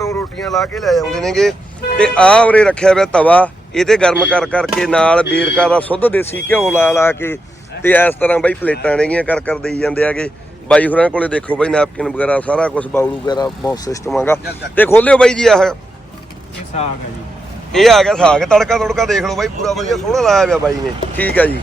ਘਰੋਂ ਰੋਟੀਆਂ ਲਾ ਕੇ ਲੈ ਜਾਂਦੇ ਨੇਗੇ। ਤੇ ਆਹ ਉਰੇ ਰੱਖਿਆ ਹੋਇਆ ਤਵਾ ਇਹ ਤੇ ਗਰਮ ਕਰ ਕਰਕੇ ਨਾਲ ਬੀਰਕਾ ਦਾ ਸੁੱਧ ਦੇਸੀ ਘਿਓ ਲਾ ਲਾ ਕੇ ਤੇ ਇਸ ਤਰ੍ਹਾਂ ਬਾਈ ਪਲੇਟਾਂ ਨੇਗੀਆਂ ਕਰ ਕਰ ਦੇਈ ਜਾਂਦੇ ਆਗੇ। ਬਾਈ ਹੋਰਾਂ ਕੋਲੇ ਦੇਖੋ ਬਾਈ ਨੈਪਕਿਨ ਵਗੈਰਾ ਸਾਰਾ ਕੁਝ ਬਾਉਲੂ ਵਗੈਰਾ ਬਹੁਤ ਸਿਸਟਮ ਆਗਾ। ਤੇ ਖੋਲਿਓ ਬਾਈ ਜੀ ਆਹ। ਇਹ ਸਾਗ ਹੈ ਜੀ। ਇਹ ਆ ਗਿਆ ਸਾਗ ਤੜਕਾ ਤੜਕਾ ਦੇਖ ਲਓ ਬਾਈ ਪੂਰਾ ਵਧੀਆ ਸੋਹਣਾ ਲਾਇਆ ਪਿਆ ਬਾਈ ਨੇ। ਠੀਕ ਆ ਜੀ।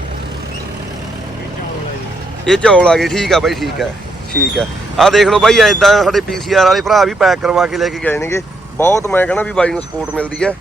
ਇਹ ਚੌਲ ਆ ਗਏ ਠੀਕ ਆ ਬਾਈ ਠੀਕ ਆ। ਠੀਕ ਆ। ਆ ਦੇਖ ਲਓ ਬਾਈ ਐਦਾਂ ਸਾਡੇ ਪੀਸੀਆਰ ਵਾਲੇ ਭਰਾ ਵੀ ਪੈਕ ਕਰਵਾ ਕੇ ਲੈ ਕੇ ਗਏ ਨੇਗੇ। ਬਹੁਤ ਮੈਂ ਕਹਿੰਦਾ ਵੀ ਬਾਈ ਨੂੰ ਸਪੋਰਟ ਮਿਲਦੀ ਹੈ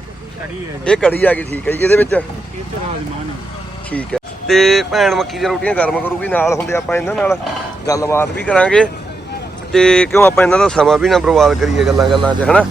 ਇਹ ਕੜੀ ਆ ਗਈ ਠੀਕ ਹੈ ਜੀ। ਇਹਦੇ ਵਿੱਚ? ਇਹ ਰਾਜਮਾਨ ਠੀਕ ਹੈ ਤੇ ਭੈਣ ਮੱਕੀ ਦੀਆਂ ਰੋਟੀਆਂ ਗਰਮ ਕਰੂਗੀ ਨਾਲ ਹੁੰਦੇ ਆਪਾਂ ਇਹਨਾਂ ਨਾਲ ਗੱਲਬਾਤ ਵੀ ਕਰਾਂਗੇ। ਤੇ ਕਿਉਂ ਆਪਾਂ ਇਹਨਾਂ ਦਾ ਸਮਾਂ ਵੀ ਨਾ ਬਰਬਾਦ ਕਰੀਏ ਗੱਲਾਂ ਗੱਲਾਂ 'ਚ ਹਨਾ?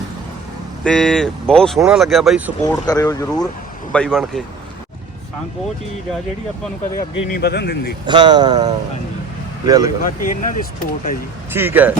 ਤੇ ਬਹੁਤ ਸੋਹਣਾ ਲੱਗਿਆ ਬਾਈ ਸਪੋਰਟ ਕਰਿਓ ਜਰੂਰ ਬਾਈ ਬਣ ਕੇ। ਸੰਗ ਉਹ ਚੀਜ਼ ਆ ਜਿਹੜੀ ਆਪਾਂ ਨੂੰ ਕਦੇ ਅੱਗੇ ਨਹੀਂ ਵਧਣ ਦਿੰਦੀ। ਹਾਂ। ਹਾਂਜੀ ਬਿਲਕੁਲ ਬਾਕੀ ਇਹਨਾਂ ਦੀ ਸਪੋਰਟ ਹੈ ਜੀ। ਠੀਕ ਹੈ।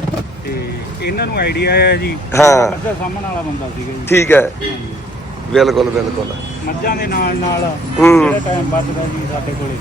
ਤੇ ਇਹਨਾਂ ਨੂੰ ਆਈਡੀਆ ਹੈ ਜੀ। ਹਾਂ। ਮੱਝਾਂ ਸਾਹਮਣ ਵਾਲਾ ਬੰਦਾ ਸੀਗਾ ਜੀ। ਠੀਕ ਹੈ। ਹਾਂਜੀ। ਬਿਲਕੁਲ ਬਿਲਕੁਲ। ਮੱਝਾਂ ਦੇ ਨਾਲ ਨਾਲ ਹੂੰ। ਜਿਹੜਾ ਟਾਈਮ ਬਚਦਾ ਜੀ ਸਾਡੇ ਕੋਲੇ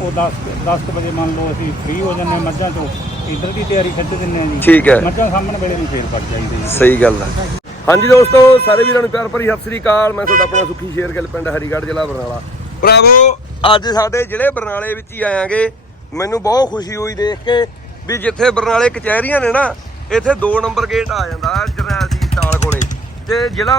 ਉਹ 10 10 ਵਜੇ ਮੰਨ ਲਓ ਅਸੀਂ ਫ੍ਰੀ ਹੋ ਜੰਨੇ ਮੱਝਾਂ ਤੋਂ ਇੱਧਰ ਦੀ ਤਿਆਰੀ ਖਿੱਚ ਦਿੰਨੇ ਆ ਜੀ। ਠੀਕ ਹੈ। ਮੱਝਾਂ ਸਾਹਮਣੇ ਵੇਲੇ ਨੂੰ ਫੇਰ ਪੱਟ ਜਾਈਦੇ ਜੀ। ਸਹੀ ਗੱਲ ਹੈ ਹਾਂਜੀ ਦੋਸਤੋ ਸਾਰੇ ਵੀਰਾਂ ਨੂੰ ਪਿਆਰ ਭਰੀ ਸਤਿ ਸ੍ਰੀ ਅਕਾਲ। ਮੈਂ ਤੁਹਾਡਾ ਆਪਣਾ ਸੁਖੀ ਸ਼ੇਰਗਿੱਲ ਪਿੰਡ ਹਰੀਗੜ੍ਹ ਜ਼ਿਲ੍ਹਾ ਬਰਨਾਲਾ। ਭਰਾਵੋ ਅੱਜ ਸਾਡੇ ਜ਼ਿਲ੍ਹੇ ਬਰਨਾਲੇ ਵਿੱਚ ਹੀ ਆਇਆਂਗੇ। ਮੈਨੂੰ ਬਹੁਤ ਖੁਸ਼ੀ ਹੋਈ ਦੇਖ ਕੇ ਵੀ ਜਿੱਥੇ ਬਰਨਾਲੇ ਕਚਹਿਰੀਆਂ ਨੇ ਨਾ, ਇੱਥੇ 2 ਨੰਬਰ ਗੇਟ ਆ ਜਾਂਦਾ, ਜਰਨੈਲ ਦੀ ਸਟਾਲ ਕੋਲੇ। ਤੇ ਜ਼ਿਲ੍ਹਾ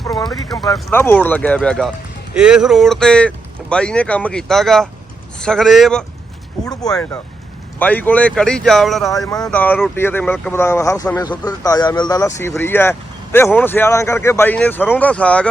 ਪ੍ਰਬੰਧਕੀ ਕੰਪਲੈਕਸ ਦਾ ਬੋਰਡ ਲੱਗਿਆ ਪਿਆਗਾ ਇਸ ਰੋਡ ਤੇ ਬਾਈ ਨੇ ਕੰਮ ਕੀਤਾਗਾ ਸਖਦੇਵ ਫੂਡ ਪੁਆਇੰਟ। ਬਾਈ ਕੋਲੇ ਕੜੀ ਚਾਵਲ ਰਾਜਮਾ ਦਾਲ, ਰੋਟੀ ਅਤੇ ਮਿਲਕ ਬਦਾਮ ਹਰ ਸਮੇਂ ਸੁੱਧ ਤੇ ਤਾਜ਼ਾ ਮਿਲਦਾ, ਲੱਸੀ ਫ੍ਰੀ ਹੈ। ਤੇ ਹੁਣ ਸਿਆਲਾਂ ਕਰਕੇ ਬਾਈ ਨੇ ਸਰੋਂ ਦਾ ਸਾਗ,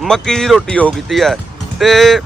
ਮੱਕੀ ਦੀ ਰੋਟੀ ਉਹ ਕੀਤੀ ਹੈ। ਤੇ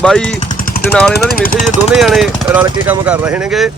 ਬਾਈ ਤੇ ਨਾਲ ਇਹਨਾਂ ਦੀ ਮੈਸੇਜ ਦੋਨੇ ਜਾਣੇ ਰਲ ਕੇ ਕੰਮ ਕਰ ਰਹੇ ਨੇਗੇ।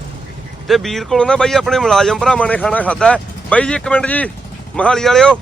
ਤੇ ਵੀਰ ਕੋਲੋਂ ਨਾ ਬਾਈ ਆਪਣੇ ਮੁਲਾਜ਼ਮ ਭਰਾਵਾਂ ਨੇ ਖਾਣਾ ਖਾਦਾ ਬਾਈ ਜੀ ਇੱਕ ਮਿੰਟ ਜੀ ਮਹਾਲੀ ਵਾਲਿਓ।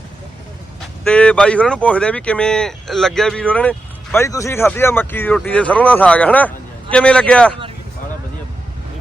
ਤੇ ਬਾਈ ਹੋਰਾਂ ਨੂੰ ਪੁੱਛਦੇ ਆ ਵੀ ਕਿਵੇਂ ਲੱਗਿਆ ਵੀਰ ਹੋਰਾਂ ਨੇ। ਬਾਈ ਤੁਸੀਂ ਖਾਧੀ ਆ ਮੱਕੀ ਦੀ ਰੋਟੀ ਤੇ ਸਰੋਂ ਦਾ ਸਾਗ ਹਨਾ? ਕਿਵੇਂ ਲੱਗਿਆ?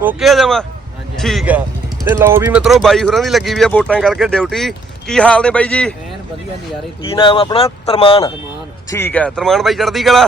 ਓਕੇ ਜਮਾ? ਠੀਕ ਆ। ਤੇ ਲਓ ਵੀ ਮਿੱਤਰੋ ਬਾਈ ਹੋਰਾਂ ਦੀ ਲੱਗੀ ਵੀ ਆ ਵੋਟਾਂ ਕਰਕੇ ਡਿਊਟੀ। ਕੀ ਹਾਲ ਨੇ ਬਾਈ ਜੀ? ਕੀ ਨਾਮ ਆਪਣਾ? ਤਰਮਾਨ। ਠੀਕ ਹੈ ਤਰਮਾਨ ਬਾਈ ਚੜਦੀ ਕਲਾ?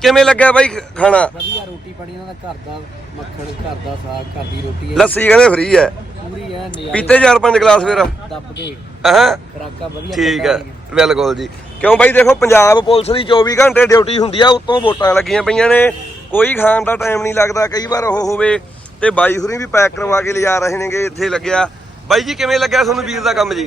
ਕਿਵੇਂ ਲੱਗਿਆ ਬਾਈ ਖਾਣਾ? ਵਧੀਆ ਰੋਟੀ ਪਾਣੀ ਇਹਨਾਂ ਦਾ ਘਰ ਦਾ ਮੱਖਣ ਘਰ ਦਾ ਸਾਗ ਘਰ ਦੀ ਰੋਟੀ ਹੈ। ਲੱਸੀ ਕਹਿੰਦੇ ਫ੍ਰੀ ਹੈ। ਪੂਰੀ ਐਨ ਨਜ਼ਾਰੇ ਪੀਤੇ ਚਾਰ ਪੰਜ ਗਲਾਸ ਫਿਰ। ਦੱਬ ਕੇ। ਹਾਂ ਖਰਾਕਾਂ ਵਧੀਆ ਠੀਕ ਹੈ। ਬਿਲਕੁਲ ਜੀ। ਕਿਉਂ ਬਾਈ ਦੇਖੋ ਪੰਜਾਬ ਪੁਲਿਸ ਦੀ 24 ਘੰਟੇ ਡਿਊਟੀ ਹੁੰਦੀ ਆ ਉਤੋਂ ਵੋਟਾਂ ਲੱਗੀਆਂ ਪਈਆਂ ਨੇ। ਕੋਈ ਖਾਣ ਦਾ ਟਾਈਮ ਨਹੀਂ ਲੱਗਦਾ ਕਈ ਵਾਰ ਉਹ ਹੋਵੇ ਤੇ ਬਾਈ ਹੁਰੀ ਵੀ ਪੈਕ ਕਰਵਾ ਕੇ ਲਿਜਾ ਰਹੇ ਨੇਗੇ ਇੱਥੇ ਲੱਗਿਆ। ਬਾਈ ਜੀ ਕਿਵੇਂ ਲੱਗਿਆ ਤੁਹਾਨੂੰ ਵੀਰ ਦਾ ਕੰਮ ਜੀ?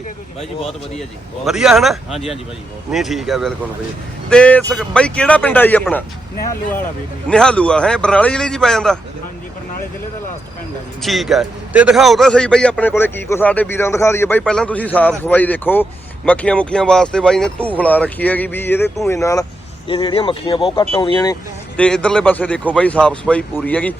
ਬਾਈ ਜੀ ਬਹੁਤ ਵਧੀਆ ਜੀ। ਵਧੀਆ ਹੈ ਨਾ ਹਾਂਜੀ ਹਾਂਜੀ ਬਾਈ ਬਹੁਤ। ਨਹੀਂ ਠੀਕ ਹੈ ਬਿਲਕੁਲ ਬਈ। ਤੇ ਸਕ- ਬਾਈ ਕਿਹੜਾ ਪਿੰਡ ਆ ਜੀ ਆਪਣਾ? ਨਿਹਾਲੂ ਵਾਲਾ ਬੇਬੀ ਨਿਹਾਲੂ ਆ ਹੈ? ਬਰਨਾਲੇ ਜ਼ਿਲ੍ਹੇ 'ਚ ਹੀ ਪੈ ਜਾਂਦਾ? ਹਾਂਜੀ ਬਰਨਾਲੇ ਜ਼ਿਲ੍ਹੇ ਦਾ ਲਾਸਟ ਪਿੰਡ ਹੈ ਜੀ। ਠੀਕ ਹੈ। ਤੇ ਦਿਖਾਓ ਤਾਂ ਸਹੀ ਬਾਈ ਆਪਣੇ ਕੋਲੇ ਕੀ ਕੋ ਸਾਡੇ ਵੀਰਾਂ ਨੂੰ ਦਿਖਾ ਦਈਏ। ਬਾਈ ਪਹਿਲਾਂ ਤੁਸੀਂ ਸਾਫ਼ ਸਫ਼ਾਈ ਦੇਖੋ। ਮੱਖੀਆਂ ਮੁੱਖੀਆਂ ਵਾਸਤੇ ਬਾਈ ਨੇ ਧੂਫ ਲਾ ਰੱਖੀ ਹੈਗੀ ਵੀ ਇਹਦੇ ਧੂਏ ਨਾਲ ਇਹ ਜਿਹੜੀਆਂ ਮੱਖੀਆਂ ਬਹੁਤ ਘੱਟ ਆਉਂਦੀਆਂ ਨੇ। ਤੇ ਇਧਰਲੇ ਪਾਸੇ ਦੇਖੋ ਬਾਈ ਸਾਫ਼ ਸਫ਼ਾਈ ਪੂਰੀ ਹੈਗੀ।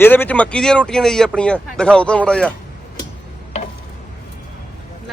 ਇਹਦੇ ਵਿੱਚ ਮੱਕੀ ਦੀਆਂ ਰੋਟੀਆਂ ਨੇ ਜੀ ਆਪਣੀਆਂ। ਦਿਖਾਓ ਤਾਂ ਮੜਾ ਜਾ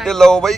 ਤੇ ਲਓ ਬਾਈ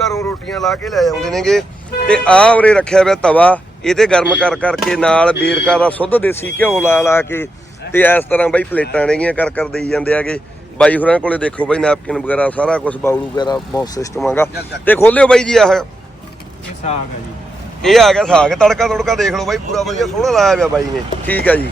ਘਰੋਂ ਰੋਟੀਆਂ ਲਾ ਕੇ ਲੈ ਜਾਂਦੇ ਨੇਗੇ। ਤੇ ਆਹ ਉਰੇ ਰੱਖਿਆ ਹੋਇਆ ਤਵਾ ਇਹ ਤੇ ਗਰਮ ਕਰ ਕਰਕੇ ਨਾਲ ਬੀਰਕਾ ਦਾ ਸੁੱਧ ਦੇਸੀ ਘਿਓ ਲਾ ਲਾ ਕੇ ਤੇ ਇਸ ਤਰ੍ਹਾਂ ਬਾਈ ਪਲੇਟਾਂ ਨੇਗੀਆਂ ਕਰ ਕਰ ਦੇਈ ਜਾਂਦੇ ਆਗੇ। ਬਾਈ ਹੋਰਾਂ ਕੋਲੇ ਦੇਖੋ ਬਾਈ ਨੈਪਕਿਨ ਵਗੈਰਾ ਸਾਰਾ ਕੁਝ ਬਾਉਲੂ ਵਗੈਰਾ ਬਹੁਤ ਸਿਸਟਮ ਆਗਾ। ਤੇ ਖੋਲਿਓ ਬਾਈ ਜੀ ਆਹ। ਇਹ ਸਾਗ ਹੈ ਜੀ। ਇਹ ਆ ਗਿਆ ਸਾਗ ਤੜਕਾ ਤੜਕਾ ਦੇਖ ਲਓ ਬਾਈ ਪੂਰਾ ਵਧੀਆ ਸੋਹਣਾ ਲਾਇਆ ਪਿਆ ਬਾਈ ਨੇ। ਠੀਕ ਆ ਜੀ।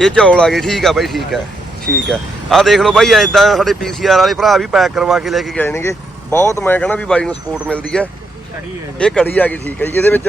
ਇਹ ਚੌਲ ਆ ਗਏ ਠੀਕ ਆ ਬਾਈ ਠੀਕ ਆ। ਠੀਕ ਆ ਆ ਦੇਖ ਲਓ ਬਾਈ, ਐਦਾਂ ਸਾਡੇ ਪੀਸੀਆਰ ਵਾਲੇ ਭਰਾ ਵੀ ਪੈਕ ਕਰਵਾ ਕੇ ਲੈ ਕੇ ਗਏ ਨੇਗੇ। ਬਹੁਤ ਮੈਂ ਕਹਿੰਦਾ ਵੀ ਬਾਈ ਨੂੰ ਸਪੋਰਟ ਮਿਲਦੀ ਹੈ। ਇਹ ਕੜੀ ਆ ਗਈ, ਠੀਕ ਹੈ ਜੀ ਇਹਦੇ ਵਿੱਚ?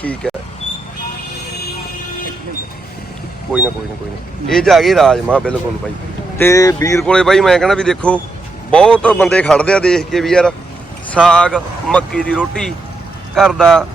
ਠੀਕ ਹੈ। ਕੋਈ ਨਾ ਕੋਈ ਨਾ ਕੋਈ ਨਾ। ਇਹ ਜਾ ਗਈ ਰਾਜਮਾ, ਬਿਲਕੁਲ ਬਾਈ। ਤੇ ਵੀਰ ਕੋਲੇ ਬਾਈ ਮੈਂ ਕਹਿੰਦਾ ਵੀ ਦੇਖੋ, ਬਹੁਤ ਬੰਦੇ ਖੜਦੇ ਆ ਦੇਖ ਕੇ ਵੀ ਯਾਰ। ਸਾਗ, ਮੱਕੀ ਦੀ ਰੋਟੀ, ਘਰ ਦਾ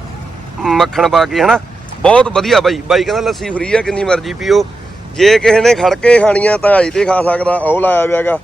ਮੱਖਣ ਪਾ ਕੇ, ਹਨਾ। ਬਹੁਤ ਵਧੀਆ ਬਾਈ। ਬਾਈ ਕਹਿੰਦਾ ਲੱਸੀ ਫਰੀ ਆ, ਕਿੰਨੀ ਮਰਜ਼ੀ ਪੀਓ। ਜੇ ਕਿਸੇ ਨੇ ਖੜ ਕੇ ਖਾਣੀਆਂ ਤਾਂ ਹਾਈ ਤੇ ਖਾ ਸਕਦਾ ਉਹ ਲਾਇਆ ਵਿਆਗਾ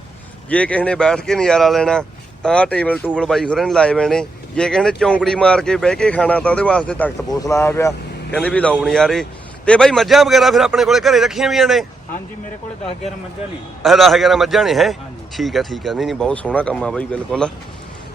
ਜੇ ਕਿਸੇ ਨੇ ਬੈਠ ਕੇ ਨਜ਼ਾਰਾ ਲੈਣਾ ਤਾਂ ਟੇਬਲ ਟੂਬਲ ਬਾਈ ਹੋਰਾਂ ਨੇ ਲਾਏ ਨੇ। ਜੇ ਕਿਸੇ ਨੇ ਚੌਂਕੜੀ ਮਾਰ ਕੇ ਬਹਿ ਕੇ ਖਾਣਾ ਤਾਂ ਉਹਦੇ ਵਾਸਤੇ ਤਖਤ ਪੋਸ ਲਾਇਆ ਪਿਆ ਕਹਿੰਦੇ ਵੀ ਲਾਓ ਨਜ਼ਾਰੇ। ਤੇ ਬਾਈ ਮੱਝਾਂ ਵਗੈਰਾ ਫਿਰ ਆਪਣੇ ਕੋਲੇ ਘਰੇ ਰੱਖੀਆਂ ਵੀਆਂ ਨੇ? ਹਾਂਜੀ ਮੇਰੇ ਕੋਲੇ 10 11 ਮੱਝਾਂ ਨੇ। ਇਹ 10 11 ਮੱਝਾਂ ਨੇ ਹੈ। ਠੀਕ ਹੈ ਠੀਕ ਹੈ ਨਹੀਂ ਨਹੀਂ ਬਹੁਤ ਸੋਹਣਾ ਕੰਮ ਆ ਬਾਈ ਬਿਲਕੁਲ।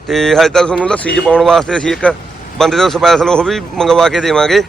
ਤੇ ਹਜੇ ਤੱਕ ਤੁਹਾਨੂੰ ਲੱਸੀ ਚ ਪਾਉਣ ਵਾਸਤੇ ਅਸੀਂ ਇੱਕ ਬੰਦੇ ਤੋਂ ਸਪੈਸ਼ਲ ਉਹ ਵੀ ਮੰਗਵਾ ਕੇ ਦੇਵਾਂਗੇ।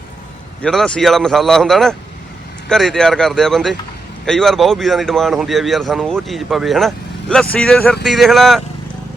ਜਿਹੜਾ ਲੱਸੀ ਵਾਲਾ ਮਸਾਲਾ ਹੁੰਦਾ ਨਾ ਘਰੇ ਤਿਆਰ ਕਰਦੇ ਆ ਬੰਦੇ। ਕਈ ਵਾਰ ਬਹੁਤ ਵੀਰਾਂ ਦੀ ਡਿਮਾਂਡ ਹੁੰਦੀ ਆ ਵੀ ਯਾਰ ਸਾਨੂੰ ਉਹ ਚੀਜ਼ ਪਵੇ ਹਨਾ? ਲੱਸੀ ਦੇ ਸਿਰ ਤੀ ਦੇਖ ਲੈ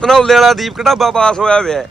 ਧਨੌਲੇ ਵਾਲਾ ਦੀਪ ਘਟਾਬਾ ਪਾਸ ਹੋਇਆ ਹੋਇਆ।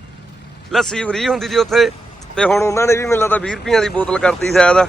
ਲੱਸੀ ਫ੍ਰੀ ਹੁੰਦੀ ਸੀ ਉੱਥੇ ਤੇ ਹੁਣ ਉਹਨਾਂ ਨੇ ਵੀ ਮੈਨੂੰ ਲੱਗਦਾ 20 ਰੁਪਈਆਂ ਦੀ ਬੋਤਲ ਕਰਤੀ ਸ਼ਾਇਦ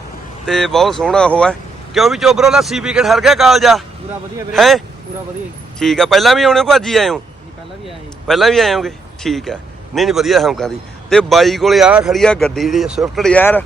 ਤੇ ਬਹੁਤ ਸੋਹਣਾ ਉਹ ਹੈ। ਕਿਉਂ ਵੀ ਚੋਬਰੋ ਲੱਸੀ ਪੀ ਕੇ ਠਰ ਗਿਆ ਕਾਲਜਾ? ਪੂਰਾ ਵਧੀਆ ਵੀਰੇ ਹੈ? ਪੂਰਾ ਵਧੀਆ। ਠੀਕ ਆ ਪਹਿਲਾਂ ਵੀ ਆਉਣੇ ਕੋ ਅੱਜ ਹੀ ਆਏ ਹੋ? ਪਹਿਲਾਂ ਵੀ ਆਏ ਪਹਿਲਾਂ ਵੀ ਆਏ ਹੋਗੇ? ਠੀਕ ਹੈ ਨਹੀਂ ਨਹੀਂ ਵਧੀਆ ਹਮਕਾਂ ਦੀ। ਤੇ ਬਾਈ ਕੋਲੇ ਆ ਖੜੀ ਆ ਗੱਡੀ ਜਿਹੜੀ ਸਵਿਫਟ ਡਿਜ਼ਾਇਰ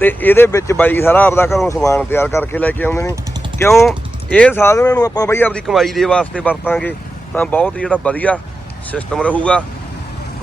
ਤੇ ਇਹਦੇ ਵਿੱਚ ਬਾਈ ਸਾਰਾ ਆਪਦਾ ਘਰੋਂ ਸਮਾਨ ਤਿਆਰ ਕਰਕੇ ਲੈ ਕੇ ਆਉਂਦੇ ਨੇ। ਕਿਉਂ? ਇਹ ਸਾਧਨਾਂ ਨੂੰ ਆਪਾਂ ਬਾਈ ਆਪਦੀ ਕਮਾਈ ਦੇ ਵਾਸਤੇ ਵਰਤਾਂਗੇ, ਤਾਂ ਬਹੁਤ ਜਿਹੜਾ ਵਧੀਆ ਸਿਸਟਮ ਰਹੂਗਾ।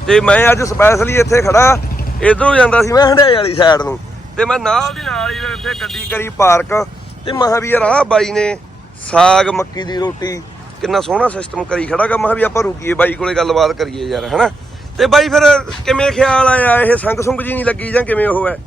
ਤੇ ਮੈਂ ਅੱਜ ਸਪੈਸ਼ਲੀ ਇੱਥੇ ਖੜਾ, ਇਧਰੋਂ ਜਾਂਦਾ ਸੀ ਮੈਂ ਹੰਡਿਆਏ ਵਾਲੀ ਸਾਈਡ ਨੂੰ। ਤੇ ਮੈਂ ਨਾਲ ਦੀ ਨਾਲ ਹੀ ਇੱਥੇ ਗੱਡੀ ਕਰੀ ਪਾਰਕ ਤੇ ਮਹਾ ਵੀ ਯਾਰ ਆਹ ਬਾਈ ਨੇ ਸਾਗ, ਮੱਕੀ ਦੀ ਰੋਟੀ, ਕਿੰਨਾ ਸੋਹਣਾ ਸਿਸਟਮ ਕਰੀ ਖੜਾਗਾ ਮਹਾ ਵੀ ਆਪਾਂ ਰੁਕੀਏ, ਬਾਈ ਕੋਲੇ ਗੱਲਬਾਤ ਕਰੀਏ ਯਾਰ, ਹਨਾ? ਤੇ ਬਾਈ ਫਿਰ ਕਿਵੇਂ ਖਿਆਲ ਆਇਆ? ਇਹ ਸੰਗ ਸੁੰਗ ਜੀ ਨਹੀਂ ਲੱਗੀ ਜਾਂ ਕਿਵੇਂ ਉਹ ਹੈ?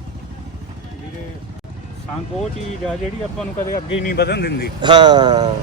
ਸੰਗ ਉਹ ਚੀਜ਼ ਆ ਜਿਹੜੀ ਆਪਾਂ ਨੂੰ ਕਦੇ ਅੱਗੇ ਨਹੀਂ ਵਧਣ ਦਿੰਦੀ। ਹਾਂ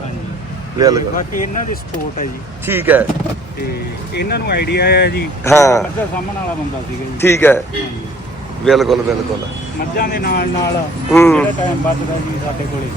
ਹਾਂਜੀ। ਬਿਲਕੁਲ। ਬਾਕੀ ਇਹਨਾਂ ਦੀ ਸਪੋਰਟ ਹੈ ਜੀ। ਠੀਕ ਹੈ। ਤੇ ਇਹਨਾਂ ਨੂੰ ਆਈਡੀਆ ਹੈ ਜੀ। ਹਾਂ। ਮੱਝਾਂ ਸਾਹਮਣ ਵਾਲਾ ਬੰਦਾ ਸੀਗਾ ਜੀ। ਠੀਕ ਹੈ। ਬਿਲਕੁਲ ਬਿਲਕੁਲ। ਮੱਝਾਂ ਦੇ ਨਾਲ ਨਾਲ। ਜਿਹੜਾ ਟਾਈਮ ਬਚਦਾ ਜੀ ਸਾਡੇ ਕੋਲੇ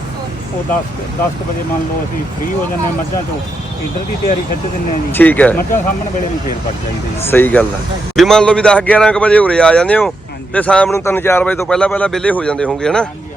ਉਹ 10 10 ਵਜੇ ਮੰਨ ਲਓ ਅਸੀਂ ਫ੍ਰੀ ਹੋ ਜਾਂਦੇ ਹਾਂ ਮੱਝਾਂ ਤੋਂ ਇੱਧਰ ਦੀ ਤਿਆਰੀ ਖਿੱਚ ਦਿੰਦੇ ਆ ਜੀ। ਠੀਕ ਹੈ। ਮੱਝਾਂ ਸਾਹਮਣੇ ਵੇਲੇ ਨਹੀਂ ਫੇਰ ਪੱਕ ਜਾਈਦੇ ਜੀ। ਸਹੀ ਗੱਲ ਹੈ ਵੀ ਮੰਨ ਲਓ ਵੀ 10 11 ਕੁ ਵਜੇ ਉਰੇ ਆ ਜਾਂਦੇ ਹੋ। ਤੇ ਸ਼ਾਮ ਨੂੰ 3-4 ਵਜੇ ਤੋਂ ਪਹਿਲਾਂ ਪਹਿਲਾਂ ਵਿਹਲੇ ਹੋ ਜਾਂਦੇ ਹੋਵੋਗੇ ਹਨਾ? ਹਾਂਜੀ।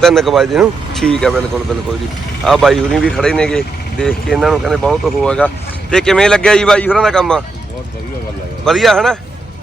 ਤਿੰਨ ਕੁ ਵਜੇ ਨੂੰ? ਆ ਠੀਕ ਹੈ ਬਿਲਕੁਲ ਬਿਲਕੁਲ ਜੀ। ਆਹ ਬਾਈ ਹੁਰੀ ਵੀ ਖੜੇ ਨੇਗੇ। ਦੇਖ ਕੇ ਇਹਨਾਂ ਨੂੰ ਕਹਿੰਦੇ ਬਹੁਤ ਹੋਵੇਗਾ ਤੇ ਕਿਵੇਂ ਲੱਗਿਆ ਜੀ ਬਾਈ ਹੋਰਾਂ ਦਾ ਕੰਮ? ਬਹੁਤ ਵਧੀਆ ਗੱਲ ਹੈ ਵਧੀਆ ਹਨਾ?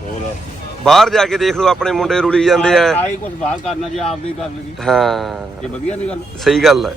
ਹੋਰ? ਬਾਹਰ ਜਾ ਕੇ ਦੇਖ ਲਓ ਆਪਣੇ ਮੁੰਡੇ ਰੁਲੀ ਜਾਂਦੇ ਆ। ਆਈ ਕੁਝ ਬਾਹਰ ਕਰਨਾ ਜੇ ਆਪ ਵੀ ਕਰ ਲਗੀ ਹਾਂ। ਇਹ ਵਧੀਆ ਨਹੀਂ ਗੱਲ। ਸਹੀ ਗੱਲ ਹੈ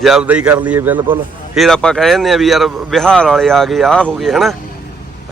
ਜੇ ਆਪਦਾ ਹੀ ਕਰ ਲਈਏ ਬਿਲਕੁਲ। ਫਿਰ ਆਪਾਂ ਕਹਿ ਦਿੰਦੇ ਆ ਵੀ ਯਾਰ ਬਿਹਾਰ ਵਾਲੇ ਆ ਗਏ ਆਹ ਹੋ ਗਏ ਹਨਾ?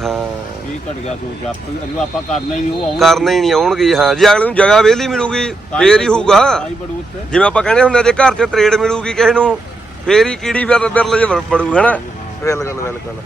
ਹਾਂ। ਘਟ ਗਿਆ ਸੋਚ ਆਪਾਂ ਜੋ ਆਪਾਂ ਕਰਨਾ ਹੀ ਨਹੀਂ ਉਹ ਆਉਣ ਕਰਨੇ ਹੀ ਨਹੀਂ ਆਉਣਗੇ ਹਾਂ ਜੇ ਅਗਲੇ ਨੂੰ ਜਗ੍ਹਾ ਵਿਹਲੀ ਮਿਲੂਗੀ ਫੇਰ ਹੀ ਹੋਊਗਾ। ਆਈ ਬੜੂ ਉੱਤੇ ਜਿਵੇਂ ਆਪਾਂ ਕਹਿੰਦੇ ਹੁੰਦੇ ਆ, ਜੇ ਘਰ 'ਚ ਤਰੇੜ ਮਿਲੂਗੀ ਕਿਸੇ ਨੂੰ ਫੇਰ ਹੀ ਕੀੜੀ ਫਿਰ ਬਿਰਲ 'ਚ ਵੜ- ਵੜੂ ਹੈਨਾ? ਬਿਲਕੁਲ ਬਿਲਕੁਲ।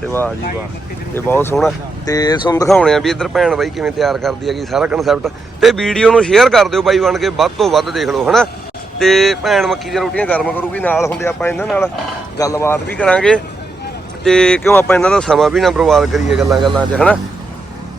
ਤੇ ਵਾਹ ਜੀ ਵਾਹ। ਤੇ ਬਹੁਤ ਸੋਹਣਾ। ਤੇ ਤੁਹਾਨੂੰ ਦਿਖਾਉਣੇ ਆ ਵੀ ਇੱਧਰ ਭੈਣ ਬਾਈ ਕਿਵੇਂ ਤਿਆਰ ਕਰਦੀ ਹੈਗੀ ਸਾਰਾ ਕਨਸੈਪਟ ਤੇ ਵੀਡੀਓ ਨੂੰ ਸ਼ੇਅਰ ਕਰ ਦਿਓ ਬਾਈ ਬਣ ਕੇ ਵੱਧ ਤੋਂ ਵੱਧ ਦੇਖ ਲਓ ਹਨਾ? ਤੇ ਭੈਣ ਮੱਕੀ ਦੀਆਂ ਰੋਟੀਆਂ ਗਰਮ ਕਰੂਗੀ ਨਾਲ ਹੁੰਦੇ ਆਪਾਂ ਇਹਨਾਂ ਨਾਲ ਗੱਲਬਾਤ ਵੀ ਕਰਾਂਗੇ। ਤੇ ਕਿਉਂ ਆਪਾਂ ਇਹਨਾਂ ਦਾ ਸਮਾਂ ਵੀ ਨਾ ਬਰਬਾਦ ਕਰੀਏ ਗੱਲਾਂ ਗੱਲਾਂ 'ਚ ਹਨਾ?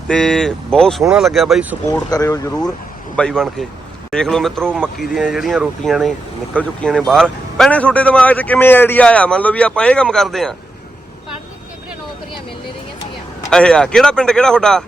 ਤੇ ਬਹੁਤ ਸੋਹਣਾ ਲੱਗਿਆ ਬਾਈ ਸਪੋਰਟ ਕਰਿਓ ਜਰੂਰ ਬਾਈ ਬਣ ਕੇ। ਦੇਖ ਲਓ ਮਿੱਤਰੋ ਮੱਕੀ ਦੀਆਂ ਜਿਹੜੀਆਂ ਰੋਟੀਆਂ ਨੇ ਨਿਕਲ ਚੁੱਕੀਆਂ ਨੇ ਬਾਹਰ। ਭੈਣੇ ਤੁਹਾਡੇ ਦਿਮਾਗ 'ਚ ਕਿਵੇਂ ਆਈਡੀਆ ਆਇਆ ਮੰਨ ਲਓ ਵੀ ਆਪਾਂ ਇਹ ਕੰਮ ਕਰਦੇ ਆਂ ਪੜ੍ਹ ਲਿਖ ਕੇ ਵੀਰੇ ਨੌਕਰੀਆਂ ਮਿਲ ਨਹੀਂ ਰਹੀਆਂ ਸੀਗੀਆਂ। ਇਹ ਆ ਕਿਹੜਾ ਪਿੰਡ ਕਿਹੜਾ ਤੁਹਾਡਾ?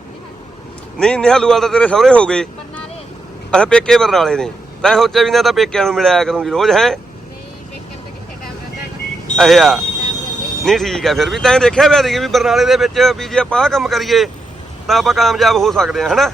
ਨਹੀਂ ਨਿਹਾਲੂਵਾਲ ਤਾਂ ਤੇਰੇ ਸਹੁਰੇ ਹੋ ਗਏ। ਬਰਨਾਲੇ। ਪੇਕੇ ਬਰਨਾਲੇ ਨੇ। ਤੈਂ ਸੋਚਿਆ ਵੀ ਨਾ ਤਾਂ ਪੇਕਿਆਂ ਨੂੰ ਮਿਲਿਆ ਕਰੂੰਗੀ ਰੋਜ਼ ਹੈ? ਨਹੀਂ ਪੇਕੇ ਤੇ ਕਿੱਥੇ ਟਾਈਮ ਰਹਿੰਦਾ ਹੈਗਾ। ਇਹ ਆ। ਹੀ ਨਹੀਂ ਠੀਕ ਹੈ ਫਿਰ ਵੀ ਤੈਂ ਦੇਖਿਆ ਵੀ ਵੀ ਬਰਨਾਲੇ ਦੇ ਵਿੱਚ ਵੀ ਜੇ ਆਪਾਂ ਆਹ ਕੰਮ ਕਰੀਏ ਤਾਂ ਆਪਾਂ ਕਾਮਯਾਬ ਹੋ ਸਕਦੇ ਹਾਂ ਹਨਾ?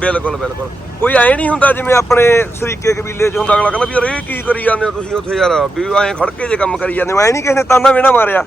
ਬਿਲਕੁਲ ਬਿਲਕੁਲ। ਕੋਈ ਐ ਨਹੀਂ ਹੁੰਦਾ ਜਿਵੇਂ ਆਪਣੇ ਸਰੀਕੇ ਕਬੀਲੇ ਚ ਹੁੰਦਾ ਅਗਲਾ ਕਹਿੰਦਾ ਵੀ ਯਾਰ ਇਹ ਕੀ ਕਰੀ ਜਾਂਦੇ ਹੋ ਤੁਸੀਂ ਉੱਥੇ ਯਾਰ ਵੀ ਐਂ ਖੜ ਕੇ ਜੇ ਕੰਮ ਕਰੀ ਜਾਂਦੇ ਹੋ ਐ ਨਹੀਂ ਕਿਸੇ ਨੇ ਤਾਨਾ ਵੇਣਾ ਮਾਰਿਆ।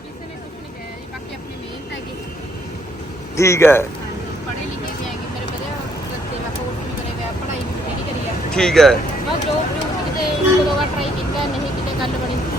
ਠੀਕ ਹੈ। ਠੀਕ ਹੈ।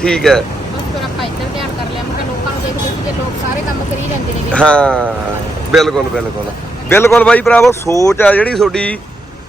ਠੀਕ ਹੈ। ਫਿਰ ਆਪਾਂ ਇੱਧਰ ਧਿਆਨ ਕਰ ਲਿਆ, ਮੈਂ ਕਿਹਾ ਲੋਕਾਂ ਨੂੰ ਦੇਖਦੇ ਸੀ ਕਿ ਲੋਕ ਸਾਰੇ ਕੰਮ ਕਰੀ ਜਾਂਦੇ ਨੇਗੇ। ਹਾਂ, ਬਿਲਕੁਲ ਬਿਲਕੁਲ। ਬਿਲਕੁਲ ਬਾਈ, ਭਰਾਵੋ, ਸੋਚ ਆ ਜਿਹੜੀ ਤੁਹਾਡੀ,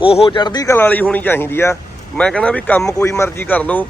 ਉਹ ਚੜ੍ਹਦੀ ਕਲਾ ਵਾਲੀ ਹੋਣੀ ਚਾਹੀਦੀ ਆ। ਮੈਂ ਕਹਿੰਦਾ ਵੀ ਕੰਮ ਕੋਈ ਮਰਜ਼ੀ ਕਰ ਲਓ,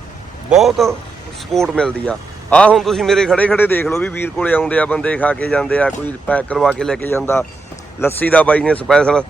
ਬਹੁਤ ਸਪੋਰਟ ਮਿਲਦੀ ਆ। ਆ ਹੁਣ ਤੁਸੀਂ ਮੇਰੇ ਖੜੇ ਖੜੇ ਦੇਖ ਲਓ ਵੀ ਵੀਰ ਕੋਲੇ ਆਉਂਦੇ ਆ, ਬੰਦੇ ਖਾ ਕੇ ਜਾਂਦੇ ਆ, ਕੋਈ ਪੈਕ ਕਰਵਾ ਕੇ ਲੈ ਕੇ ਜਾਂਦਾ। ਲੱਸੀ ਦਾ ਬਾਈ ਨੇ ਸਪੈਸ਼ਲ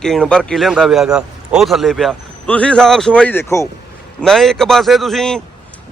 ਕੇਨ ਭਰ ਕੇ ਲਿਆਂਦਾ ਵਿਆਗਾ ਉਹ ਥੱਲੇ ਪਿਆ। ਤੁਸੀਂ ਸਾਫ਼ ਸਫ਼ਾਈ ਦੇਖੋ, ਨਾ ਇੱਕ ਪਾਸੇ ਤੁਸੀਂ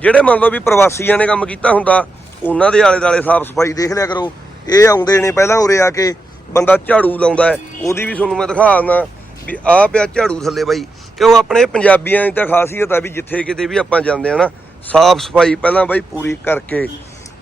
ਜਿਹੜੇ ਮੰਨ ਲਓ ਵੀ ਪ੍ਰਵਾਸੀਆਂ ਨੇ ਕੰਮ ਕੀਤਾ ਹੁੰਦਾ, ਉਹਨਾਂ ਦੇ ਆਲੇ ਦਾਲੇ ਸਾਫ਼ ਸਫ਼ਾਈ ਦੇਖ ਲਿਆ ਕਰੋ। ਇਹ ਆਉਂਦੇ ਨੇ ਪਹਿਲਾਂ ਉਰੇ ਆ ਕੇ ਬੰਦਾ ਝਾੜੂ ਲਾਉਂਦਾ ਹੈ, ਉਹਦੀ ਵੀ ਤੁਹਾਨੂੰ ਮੈਂ ਦਿਖਾ ਦਿੰਦਾ ਵੀ ਆ ਪਿਆ ਝਾੜੂ ਥੱਲੇ ਬਾਈ। ਕਿਉਂ ਆਪਣੇ ਪੰਜਾਬੀਆਂ ਦੀ ਤਾਂ ਖਾਸੀਅਤ ਆ ਵੀ ਜਿੱਥੇ ਕਿਤੇ ਵੀ ਆਪਾਂ ਜਾਂਦੇ ਆ ਨਾ, ਸਾਫ਼ ਸਫ਼ਾਈ ਪਹਿਲਾਂ ਬਾਈ ਪੂਰੀ ਕਰਕੇ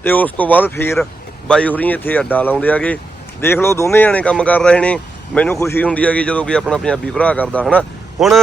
ਤੇ ਉਸ ਤੋਂ ਬਾਅਦ ਫੇਰ ਬਾਈ ਹੋਰੀ ਇੱਥੇ ਅੱਡਾ ਲਾਉਂਦੇ ਆਗੇ। ਦੇਖ ਲਓ ਦੋਨੇ ਜਾਣੇ ਕੰਮ ਕਰ ਰਹੇ ਨੇ। ਮੈਨੂੰ ਖੁਸ਼ੀ ਹੁੰਦੀ ਹੈਗੀ ਜਦੋਂ ਕਿ ਆਪਣਾ ਪੰਜਾਬੀ ਭਰਾ ਕਰਦਾ ਹਨਾ। ਹੁਣ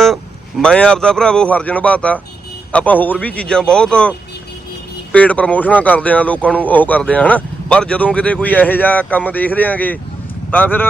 ਮੈਂ ਆਪਦਾ ਭਰਾਵੋ ਫਰਜ਼ ਨਿਭਾਤਾ। ਆਪਾਂ ਹੋਰ ਵੀ ਚੀਜ਼ਾਂ ਬਹੁਤ ਪੇਡ ਪ੍ਰਮੋਸ਼ਨਾਂ ਕਰਦੇ ਆ ਲੋਕਾਂ ਨੂੰ ਉਹ ਕਰਦੇ ਆ ਹਨਾ? ਪਰ ਜਦੋਂ ਕਿਤੇ ਕੋਈ ਇਹੋ ਜਿਹਾ ਕੰਮ ਦੇਖਦੇ ਰਿਆਂਗੇ ਤਾਂ ਫਿਰ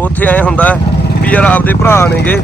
ਉੱਥੇ ਐ ਹੁੰਦਾ ਵੀ ਯਾਰ ਆਪਦੇ ਭਰਾ ਨੇਗੇ,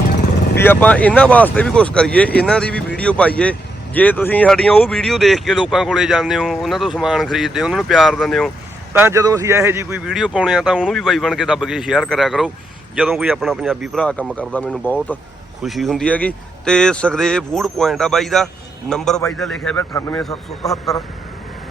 ਵੀ ਆਪਾਂ ਇਹਨਾਂ ਵਾਸਤੇ ਵੀ ਕੁਝ ਕਰੀਏ, ਇਹਨਾਂ ਦੀ ਵੀ ਵੀਡੀਓ ਪਾਈਏ। ਜੇ ਤੁਸੀਂ ਸਾਡੀਆਂ ਉਹ ਵੀਡੀਓ ਦੇਖ ਕੇ ਲੋਕਾਂ ਕੋਲੇ ਜਾਂਦੇ ਹੋ, ਉਹਨਾਂ ਤੋਂ ਸਮਾਨ ਖਰੀਦਦੇ ਹੋ, ਉਹਨਾਂ ਨੂੰ ਪਿਆਰ ਦਿੰਦੇ ਹੋ, ਤਾਂ ਜਦੋਂ ਅਸੀਂ ਇਹੋ ਜੀ ਕੋਈ ਵੀਡੀਓ ਪਾਉਣੇ ਆ, ਤਾਂ ਉਹਨੂੰ ਵੀ ਬਾਈ ਬਣ ਕੇ ਦੱਬ ਕੇ ਸ਼ੇਅਰ ਕਰਿਆ ਕਰੋ। ਜਦੋਂ ਕੋਈ ਆਪਣਾ ਪੰਜਾਬੀ ਭਰਾ ਕੰਮ ਕਰਦਾ, ਮੈਨੂੰ ਬਹੁਤ ਖੁਸ਼ੀ ਹੁੰਦੀ ਹੈਗੀ। ਤੇ ਸੁਖਦੇਵ ਫੂਡ ਪੁਆਇੰਟ ਆ ਬਾਈ ਦਾ। ਨੰਬਰ ਬਾਈ ਦਾ ਲਿਖਿਆ ਹੋਇਆ 98777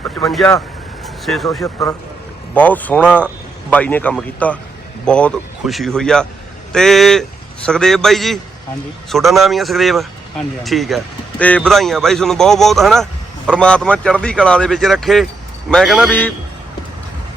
55 676 ਬਹੁਤ ਸੋਹਣਾ ਬਾਈ ਨੇ ਕੰਮ ਕੀਤਾ। ਬਹੁਤ ਖੁਸ਼ੀ ਹੋਈ ਆ। ਤੇ ਸੁਖਦੇਵ ਬਾਈ ਜੀ ਹਾਂਜੀ। ਤੁਹਾਡਾ ਨਾਮ ਹੀ ਆ ਸੁਖਦੇਵ? ਹਾਂਜੀ ਠੀਕ ਹੈ। ਤੇ ਵਧਾਈਆਂ ਬਾਈ ਤੁਹਾਨੂੰ ਬਹੁਤ ਬਹੁਤ ਹਨਾ? ਪ੍ਰਮਾਤਮਾ ਚੜ੍ਹਦੀ ਕਲਾ ਦੇ ਵਿੱਚ ਰੱਖੇ। ਮੈਂ ਕਹਿੰਦਾ ਵੀ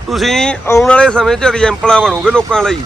ਤੁਸੀਂ ਆਉਣ ਵਾਲੇ ਸਮੇਂ 'ਚ ਐਗਜ਼ਾਮਪਲਾਂ ਬਣੋਗੇ ਲੋਕਾਂ ਲਈ।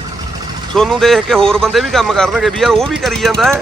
ਤੁਹਾਨੂੰ ਦੇਖ ਕੇ ਹੋਰ ਬੰਦੇ ਵੀ ਕੰਮ ਕਰਨਗੇ ਵੀ ਯਾਰ ਉਹ ਵੀ ਕਰੀ ਜਾਂਦਾ ਹੈ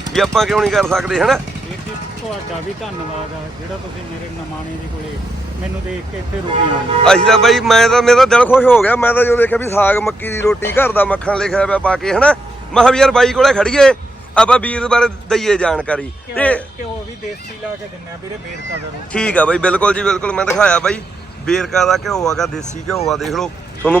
ਵੀ ਆਪਾਂ ਕਿਉਂ ਨਹੀਂ ਕਰ ਸਕਦੇ ਹਨਾ? ਵੀਰ ਜੀ ਤੁਹਾਡਾ ਵੀ ਧੰਨਵਾਦ ਆ ਜਿਹੜਾ ਤੁਸੀਂ ਮੇਰੇ ਨਮਾਣੇ ਜੀ ਕੋਲੇ ਮੈਨੂੰ ਦੇਖ ਕੇ ਇੱਥੇ ਰੁਕੇ ਆਉਂਦੇ ਅਸੀਂ ਤਾਂ ਬਾਈ ਮੈਂ ਤਾਂ ਮੇਰਾ ਦਿਲ ਖੁਸ਼ ਹੋ ਗਿਆ ਮੈਂ ਤਾਂ ਜਦੋਂ ਦੇਖਿਆ ਵੀ ਸਾਗ ਮੱਕੀ ਦੀ ਰੋਟੀ ਘਰ ਦਾ ਮੱਖਣ ਲਿਖਿਆ ਪਿਆ ਪਾ ਕੇ ਹਨਾ? ਮੈਂ ਕਿਹਾ ਵੀ ਯਾਰ ਬਾਈ ਕੋਲੇ ਖੜੀਏ ਆਪਾਂ ਵੀਰ ਬਾਰੇ ਦਈਏ ਜਾਣਕਾਰੀ। ਤੇ ਘਿਓ ਵੀ ਦੇਸੀ ਲਾ ਕੇ ਦਿੰਨੇ ਆ ਵੀਰੇ ਬੇਰਕਾ ਦਾ ਨੂੰ। ਠੀਕ ਆ ਬਾਈ ਬਿਲਕੁਲ ਜੀ ਬਿਲਕੁਲ ਮੈਂ ਦਿਖਾਇਆ ਬਾਈ ਬੇਰਕਾ ਦਾ ਘਿਓ ਆਗਾ ਦੇਸੀ ਘਿਓ ਆ ਦੇਖ ਲਓ। ਤੁਹਾਨੂੰ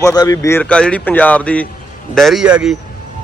ਪਤਾ ਵੀ ਬੇਰਕਾ ਜਿਹੜੀ ਪੰਜਾਬ ਦੀ ਡੈਰੀ ਹੈਗੀ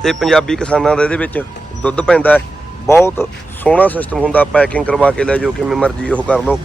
ਤੇ ਪੰਜਾਬੀ ਕਿਸਾਨਾਂ ਦਾ ਇਹਦੇ ਵਿੱਚ ਦੁੱਧ ਪੈਂਦਾ ਹੈ। ਬਹੁਤ ਸੋਹਣਾ ਸਿਸਟਮ ਹੁੰਦਾ ਪੈਕਿੰਗ ਕਰਵਾ ਕੇ ਲੈ ਜਾਓ, ਕਿਵੇਂ ਮਰਜ਼ੀ ਉਹ ਕਰ ਲਓ।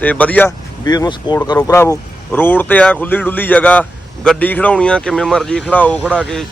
ਤੇ ਵਧੀਆ ਵੀਰ ਨੂੰ ਸਪੋਰਟ ਕਰੋ ਭਰਾਵੋ। ਰੋਡ ਤੇ ਆ ਖੁੱਲੀ ਡੁੱਲੀ ਜਗ੍ਹਾ, ਗੱਡੀ ਖੜਾਉਣੀ ਆ, ਕਿਵੇਂ ਮਰਜ਼ੀ ਖੜਾਓ, ਖੜਾ ਕੇ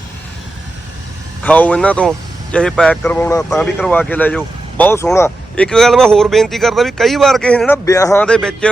ਖਾਓ ਇਹਨਾਂ ਤੋਂ, ਚਾਹੇ ਪੈਕ ਕਰਵਾਉਣਾ, ਤਾਂ ਵੀ ਕਰਵਾ ਕੇ ਲੈ ਜਾਓ। ਬਹੁਤ ਸੋਹਣਾ। ਇੱਕ ਗੱਲ ਮੈਂ ਹੋਰ ਬੇਨਤੀ ਕਰਦਾ ਵੀ ਕਈ ਵਾਰ ਕਿਸੇ ਨੇ ਨਾ ਵਿਆਹਾਂ ਦੇ ਵਿੱਚ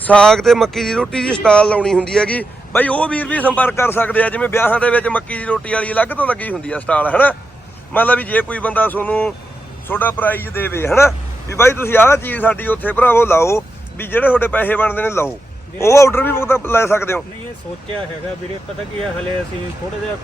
ਸਾਗ ਤੇ ਮੱਕੀ ਦੀ ਰੋਟੀ ਦੀ ਸਟਾਲ ਲਾਉਣੀ ਹੁੰਦੀ ਹੈਗੀ ਬਾਈ ਉਹ ਵੀਰ ਵੀ ਸੰਪਰਕ ਕਰ ਸਕਦੇ ਆ ਜਿਵੇਂ ਵਿਆਹਾਂ ਦੇ ਵਿੱਚ ਮੱਕੀ ਦੀ ਰੋਟੀ ਵਾਲੀ ਅਲੱਗ ਤੋਂ ਲੱਗੀ ਹੁੰਦੀ ਆ ਸਟਾਲ ਹੈਨਾ? ਮੰਨ ਲਾ ਵੀ ਜੇ ਕੋਈ ਬੰਦਾ ਤੁਹਾਨੂੰ ਤੁਹਾਡਾ ਪ੍ਰਾਈਜ਼ ਦੇਵੇ ਹੈਨਾ? ਵੀ ਬਾਈ ਤੁਸੀਂ ਆਹ ਚੀਜ਼ ਸਾਡੀ ਉੱਥੇ ਭਰਾਵੋ ਲਾਓ ਵੀ ਜਿਹੜੇ ਤੁਹਾਡੇ ਪੈਸੇ ਬਣਦੇ ਨੇ ਲਾਓ। ਉਹ ਆਰਡਰ ਵੀ ਬਹੁਤ ਲੈ ਸਕਦੇ ਹੋ। ਨਹੀਂ ਇਹ ਸੋਚਿਆ ਹੈਗਾ ਵੀਰੇ ਪਤਾ ਕੀ ਹੈ ਹਲੇ ਅਸੀਂ ਥੋੜਾ ਜਿਹਾ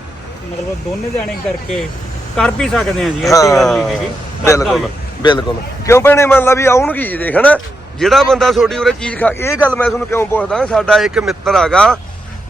ਮਤਲਬ ਦੋਨੇ ਜਾਣੇ ਕਰਕੇ ਕਰ ਵੀ ਸਕਦੇ ਹਾਂ ਜੀ ਐਸੀ ਗੱਲ ਨਹੀਂ ਹੈਗੀ। ਬਿਲਕੁਲ। ਬਿਲਕੁਲ। ਕਿਉਂ ਭੈਣੇ ਮੰਨ ਲਾ ਵੀ ਆਉਣਗੀ ਦੇਖ ਹਨਾ? ਜਿਹੜਾ ਬੰਦਾ ਤੁਹਾਡੀ ਉਰੇ ਚੀਜ਼ ਖਾ ਇਹ ਗੱਲ ਮੈਂ ਤੁਹਾਨੂੰ ਕਿਉਂ ਪੁੱਛਦਾ ਸਾਡਾ ਇੱਕ ਮਿੱਤਰ ਹੈਗਾ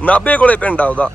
ਨਾਭੇ ਕੋਲੇ ਪਿੰਡ ਆ ਉਹਦਾ।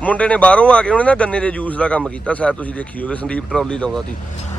ਮੁੰਡੇ ਨੇ ਬਾਹਰੋਂ ਆ ਕੇ ਉਹਨੇ ਨਾ ਗੰਨੇ ਦੇ ਜੂਸ ਦਾ ਕੰਮ ਕੀਤਾ ਸ਼ਾਇਦ ਤੁਸੀਂ ਦੇਖੀ ਹੋਵੇ ਸੰਦੀਪ ਟਰਾਲੀ ਲਾਉਂਦਾ ਸੀ।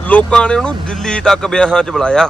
ਲੋਕਾਂ ਨੇ ਉਹਨੂੰ ਦਿੱਲੀ ਤੱਕ ਵਿਆਹਾਂ 'ਚ ਬੁਲਾਇਆ।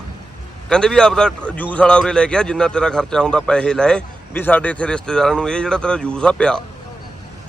ਕਹਿੰਦੇ ਵੀ ਆਪਦਾ ਜੂਸ ਵਾਲਾ ਉਰੇ ਲੈ ਕੇ ਆ ਜਿੰਨਾ ਤੇਰਾ ਖਰਚਾ ਹੁੰਦਾ ਪੈਸੇ ਲਾਏ ਵੀ ਸਾਡੇ ਇੱਥੇ ਰਿਸ਼ਤੇਦਾਰਾਂ ਨੂੰ ਇਹ ਜਿਹੜਾ ਤੇਰਾ ਜੂਸ ਆ ਪਿਆ।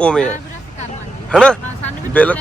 ਉਵੇਂ ਹੈ ਹਨਾ ਬਿਲ-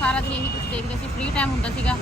ਸਾਰਾ ਦਿਨ ਇਹੀ ਕੁਝ ਦੇਖਦੇ ਸੀ ਫ੍ਰੀ ਟਾਈਮ ਹੁੰਦਾ ਸੀਗਾ।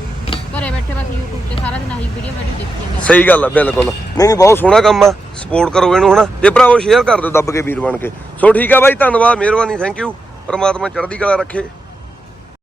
ਘਰੇ ਬੈਠੇ ਬਸ YouTube ਤੇ ਸਾਰਾ ਦਿਨ ਆਹੀ ਵੀਡੀਓ ਵੀਡੀਓ ਦੇਖੀ ਜਾਂਦੇ। ਸਹੀ ਗੱਲ ਆ, ਬਿਲਕੁਲ। ਨਹੀਂ ਨਹੀਂ, ਬਹੁਤ ਸੋਹਣਾ ਕੰਮ ਆ। ਸਪੋਰਟ ਕਰੋ ਇਹਨੂੰ ਹਨਾ। ਤੇ ਭਰਾਵੋ ਸ਼ੇਅਰ ਕਰ ਦਿਓ ਦੱਬ ਕੇ ਵੀਰ ਬਣ ਕੇ। ਸੋ ਠੀਕ ਆ ਬਾਈ, ਧੰਨਵਾਦ, ਮਿਹਰਬਾਨੀ ਥੈਂਕ ਯੂ ਪਰਮਾਤਮਾ ਚੜ੍ਹਦੀ ਕਲਾ ਰੱਖੇ।